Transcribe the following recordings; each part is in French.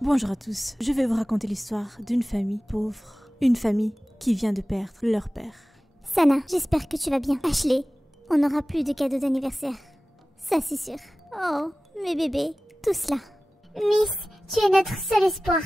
Bonjour à tous, je vais vous raconter l'histoire d'une famille pauvre. Une famille qui vient de perdre leur père. Sana, j'espère que tu vas bien. Ashley, on n'aura plus de cadeaux d'anniversaire. Ça, c'est sûr. Oh, mes bébés, tous là. Miss, tu es notre seul espoir.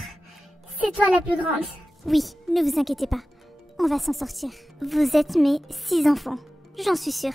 C'est toi la plus grande. Oui, ne vous inquiétez pas. On va s'en sortir. Vous êtes mes six enfants. J'en suis sûre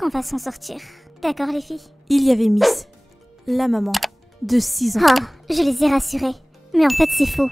qu'on va s'en sortir. D'accord, les filles? Il y avait Miss, la maman, de 6 ans. Oh, je les ai rassurés. Mais en fait, c'est faux.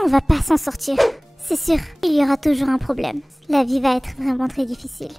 On va pas s'en sortir. C'est sûr, il y aura toujours un problème. La vie va être vraiment très difficile.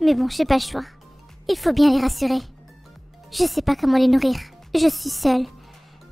Mais bon, j'ai pas le choix. Il faut bien les rassurer. Je sais pas comment les nourrir. Je suis seule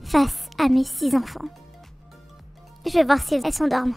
face à mes six enfants. Je vais voir si elles s'endorment.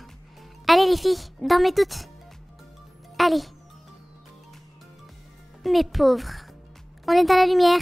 Allez les filles, dormez toutes. Allez. Mes pauvres. On est dans la lumière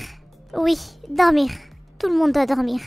Oui, dormir. Tout le monde doit dormir.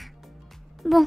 Bon,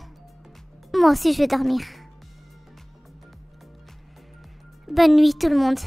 moi aussi je vais dormir. Bonne nuit tout le monde.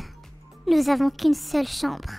Nous avons qu'une seule chambre.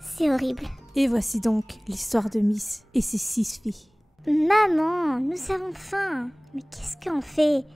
C'est horrible. Et voici donc l'histoire de Miss et ses six filles. Maman, nous avons faim. Mais qu'est-ce qu'on fait?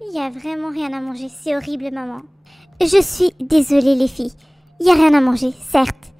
Il y a vraiment rien à manger. C'est horrible, maman. Je suis désolée, les filles. Il y a rien à manger, certes.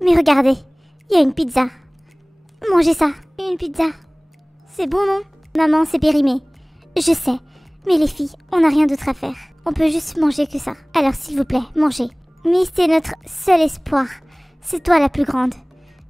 Mais regardez, il y a une pizza. Mangez ça, une pizza. C'est bon, non? Maman, c'est périmé. Je sais. Mais les filles, on n'a rien d'autre à faire. On peut juste manger que ça. Alors, s'il vous plaît, mangez. Miss, c'est notre seul espoir. C'est toi la plus grande.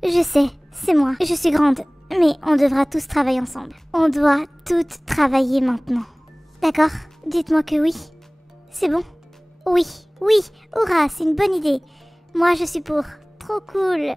Je sais, c'est moi. Je suis grande. Mais on devra tous travailler ensemble. On doit toutes travailler maintenant. D'accord? Dites-moi que oui. C'est bon? Oui, oui, hurrah, c'est une bonne idée. Moi, je suis pour. Trop cool.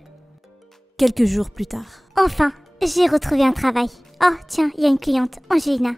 Quelques jours plus tard. Enfin, j'ai retrouvé un travail. Oh, tiens, il y a une cliente, Angelina.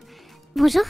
Bonjour.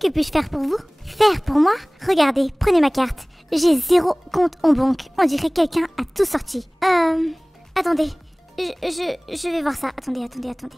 Que puis-je faire pour vous? Faire pour moi? Regardez, prenez ma carte. J'ai zéro compte en banque. On dirait que quelqu'un a tout sorti. Euh... Attendez. Je, je, je vais voir ça. Attendez, attendez, attendez.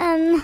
Euh...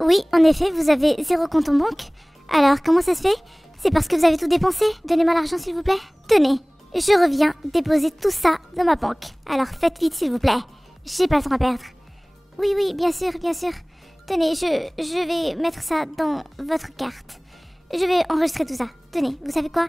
Oui, en effet, vous avez zéro compte en banque. Alors, comment ça se fait? C'est parce que vous avez tout dépensé? Donnez-moi l'argent, s'il vous plaît. Tenez. Je reviens déposer tout ça dans ma banque. Alors, faites vite, s'il vous plaît. J'ai pas le temps à perdre. Oui, oui, bien sûr, bien sûr. Tenez, je, je vais mettre ça dans votre carte. Je vais enregistrer tout ça. Tenez, vous savez quoi?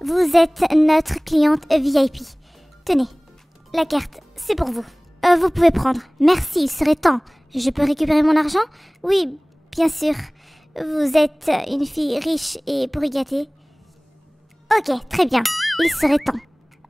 Vous êtes notre cliente VIP. Tenez, la carte, c'est pour vous. Euh, vous pouvez prendre. Merci, il serait temps. Je peux récupérer mon argent? Oui, bien sûr. Vous êtes une fille riche et pourri gâtée. Ok, très bien. Il serait temps.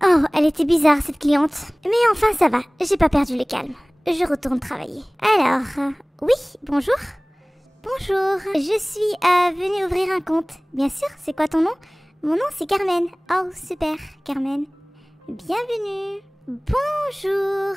Oh, elle était bizarre cette cliente. Mais enfin, ça va. J'ai pas perdu le calme. Je retourne travailler. Alors, euh, oui, bonjour. Bonjour, je suis euh, venue ouvrir un compte. Bien sûr, c'est quoi ton nom? Mon nom c'est Carmen. Oh, super, Carmen. Bienvenue. Bonjour.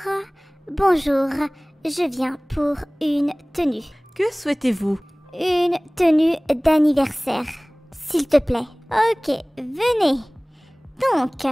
Bonjour, je viens pour une tenue. Que souhaitez-vous? Une tenue d'anniversaire, s'il te plaît. Ok, venez. Donc,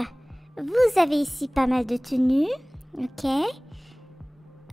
vous avez ici pas mal de tenues. Ok.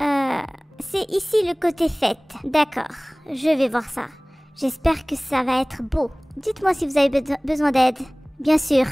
Euh, c'est ici le côté fête. D'accord, je vais voir ça. J'espère que ça va être beau. Dites-moi si vous avez be- besoin d'aide. Bien sûr.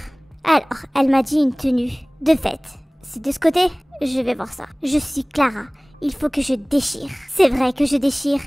Alors, elle m'a dit une tenue de fête. C'est de ce côté? Je vais voir ça. Je suis Clara. Il faut que je déchire. C'est vrai que je déchire.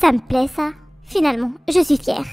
Ça me plaît ça. Finalement, je suis fière.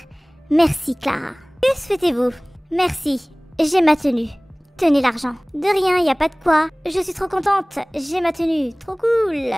Merci Clara. Que souhaitez-vous? Merci. J'ai ma tenue. Tenez l'argent. De rien, y a pas de quoi. Je suis trop contente. J'ai ma tenue. Trop cool.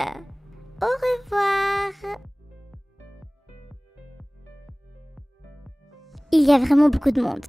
Au revoir. Il y a vraiment beaucoup de monde.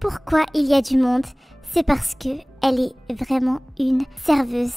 Pourquoi il y a du monde? C'est parce que elle est vraiment une serveuse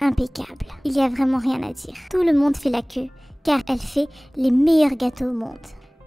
impeccable. Il y a vraiment rien à dire. Tout le monde fait la queue car elle fait les meilleurs gâteaux au monde.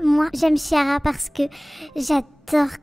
Moi, j'aime Chiara parce que j'adore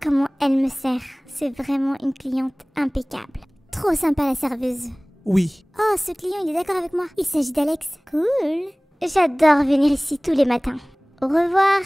comment elle me sert. C'est vraiment une cliente impeccable. Trop sympa la serveuse. Oui. Oh, ce client, il est d'accord avec moi. Il s'agit d'Alex. Cool. J'adore venir ici tous les matins. Au revoir.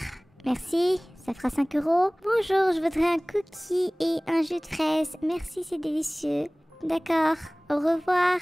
Merci. Ça fera 5 euros. Bonjour, je voudrais un cookie et un jus de fraise. Merci, c'est délicieux. D'accord. Au revoir.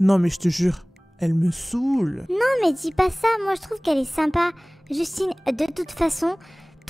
Non, mais je te jure, elle me saoule. Non, mais dis pas ça. Moi, je trouve qu'elle est sympa. Justine, de toute façon,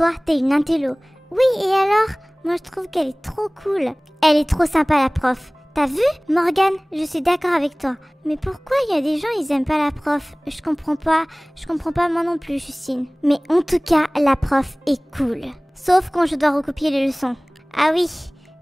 toi, t'es une intello. Oui, et alors? Moi, je trouve qu'elle est trop cool. Elle est trop sympa, la prof. Ta T'as vu? Morgane, je suis d'accord avec toi. Mais pourquoi il y a des gens, ils aiment pas la prof? Je comprends pas. Je comprends pas moi non plus, Justine. Mais en tout cas, la prof est cool. Sauf quand je dois recopier les leçons. Ah oui,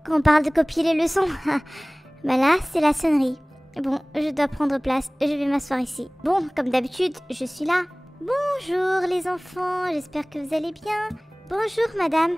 quand on parle de copier les leçons. bah là, c'est la sonnerie. Bon, je dois prendre place. Je vais m'asseoir ici. Bon, comme d'habitude, je suis là. Bonjour les enfants, j'espère que vous allez bien. Bonjour madame.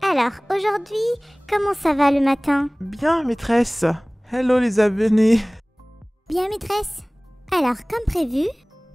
Alors, aujourd'hui, comment ça va le matin Bien, maîtresse. Hello les abonnés. Bien maîtresse. Alors, comme prévu,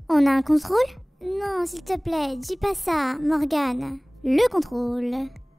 on a un contrôle Non, s'il te plaît, dis pas ça, Morgane. Le contrôle.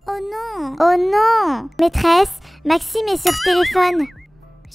Oh non Oh non Maîtresse, Maxime est sur téléphone.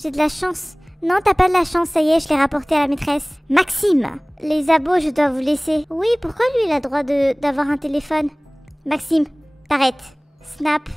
J'ai de la chance. Non, t'as pas de la chance, ça y est, je l'ai rapporté à la maîtresse. Maxime Les abos, je dois vous laisser. Oui, pourquoi lui, il a droit d'avoir un téléphone Maxime, t'arrêtes. Snap.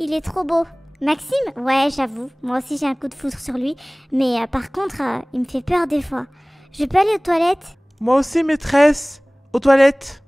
Il est trop beau. Maxime? Ouais, j'avoue. Moi aussi, j'ai un coup de foudre sur lui. Mais euh, par contre, euh, il me fait peur des fois. Je peux aller aux toilettes? Moi aussi, maîtresse. Aux toilettes.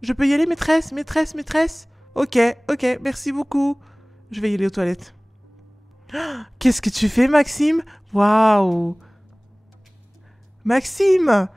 Je peux y aller, maîtresse, maîtresse, maîtresse? Ok, ok, merci beaucoup. Je vais y aller aux toilettes. Qu'est-ce que tu fais, Maxime? Waouh Maxime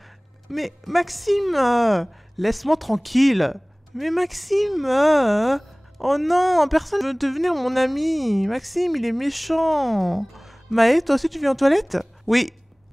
Mais Maxime Laisse-moi tranquille. Mais Maxime euh, Oh non, personne ne veut devenir mon ami. Maxime, il est méchant. Maë, toi aussi tu viens aux toilettes Oui.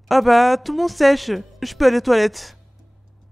Ah bah, tout le monde sèche. Je peux aller aux toilettes.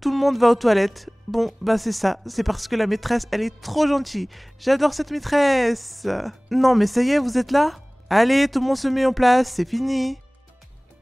Tout le monde va aux toilettes. Bon, bah c'est ça. C'est parce que la maîtresse, elle est trop gentille. J'adore cette maîtresse. Non, mais ça y est, vous êtes là? Allez, tout le monde se met en place, c'est fini.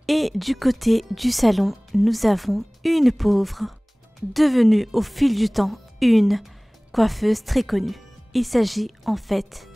Et du côté du salon, nous avons une pauvre, devenue au fil du temps une coiffeuse très connue. Il s'agit en fait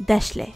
d'Ashley.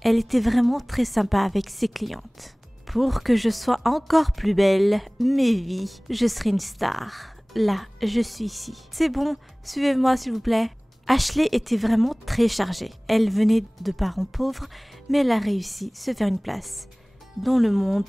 Elle était vraiment très sympa avec ses clientes. Pour que je sois encore plus belle, mes vies, je serai une star. Là, je suis ici. C'est bon, suivez-moi s'il vous plaît. Ashley était vraiment très chargée. Elle venait de parents pauvres, mais elle a réussi à se faire une place dans le monde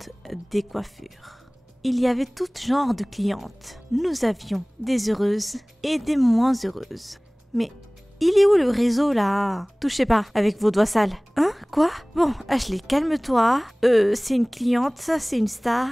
des coiffures. Il y avait tout genre de clientes. Nous avions des heureuses et des moins heureuses. Mais il est où le réseau là? Touchez pas avec vos doigts sales. Hein? Quoi? Bon, Ashley, calme-toi. Euh, c'est une cliente, c'est une star.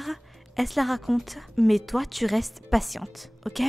Elle se la raconte. Mais toi, tu restes patiente, ok?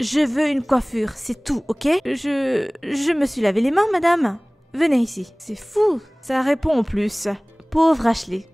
Je veux une coiffure, c'est tout, ok? Je... Je me suis lavé les mains, madame. Venez ici. C'est fou, ça répond en plus. Pauvre Ashley.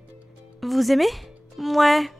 Vous aimez? Ouais.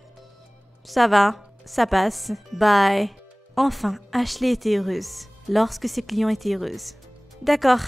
Ça va, ça passe. Bye. Enfin, Ashley était heureuse lorsque ses clients étaient heureuses. D'accord.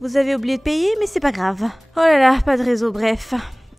Vous avez oublié de payer, mais c'est pas grave. Oh là là, pas de réseau, bref.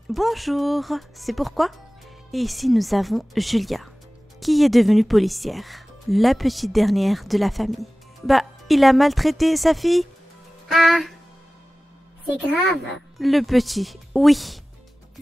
Bonjour. C'est pourquoi? Et ici, nous avons Julia, qui est devenue policière. La petite dernière de la famille. Bah, il a maltraité sa fille? Ah C'est grave. Le petit, oui.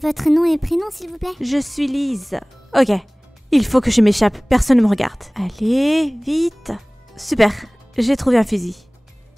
Votre nom et prénom, s'il vous plaît? Je suis Lise. Ok. Il faut que je m'échappe. Personne ne me regarde. Allez, vite. Super. J'ai trouvé un fusil.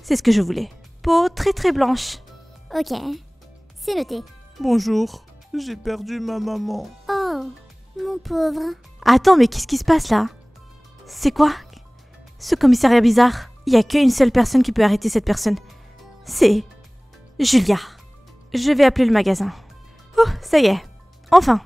C'est ce que je voulais. Peau très très blanche. Ok. C'est noté. Bonjour, j'ai perdu ma maman. Oh, mon pauvre. Attends, mais qu'est-ce qui se passe là? C'est quoi? Ce commissariat bizarre. Il y a qu'une seule personne qui peut arrêter cette personne. C'est Julia. Je vais appeler le magasin. Oh, ça y est. Enfin,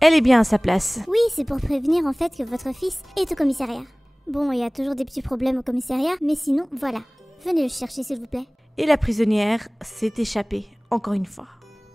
elle est bien à sa place. Oui, c'est pour prévenir en fait que votre fils est au commissariat. Bon, il y a toujours des petits problèmes au commissariat, mais sinon, voilà. Venez le chercher, s'il vous plaît. Et la prisonnière s'est échappée, encore une fois.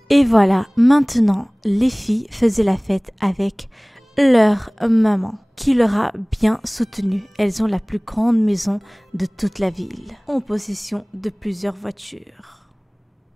Et voilà, maintenant, les filles faisaient la fête avec leur maman, qui leur a bien soutenu. Elles ont la plus grande maison de toute la ville, en possession de plusieurs voitures.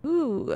Ouh,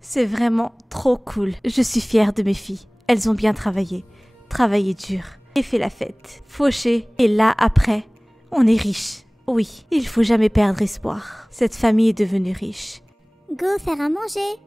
c'est vraiment trop cool. Je suis fière de mes filles. Elles ont bien travaillé, travaillé dur, et fait la fête, fauché. Et là, après, on est riche. Oui, il faut jamais perdre espoir. Cette famille est devenue riche. Go faire à manger.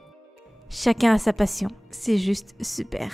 Chacun a sa passion. C'est juste super.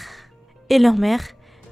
Et leur mère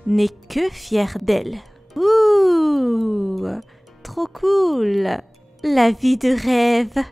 n'est que fière d'elle. Ouh, trop cool. La vie de rêve.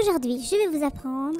Aujourd'hui, je vais vous apprendre.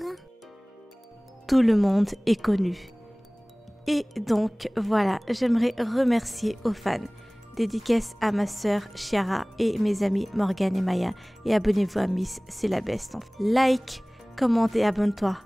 Tout le monde est connu. Et donc voilà, j'aimerais remercier aux fans. Dédicace à ma sœur Chiara et mes amis Morgan et Maya. Et abonnez-vous à Miss, c'est la best. Like, commente et abonne-toi.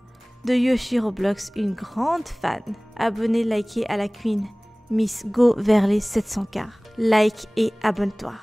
de Yoshi Roblox, une grande fan. Abonnez, likez à la Queen. Miss Go vers les 700 quarts. Like et abonne-toi.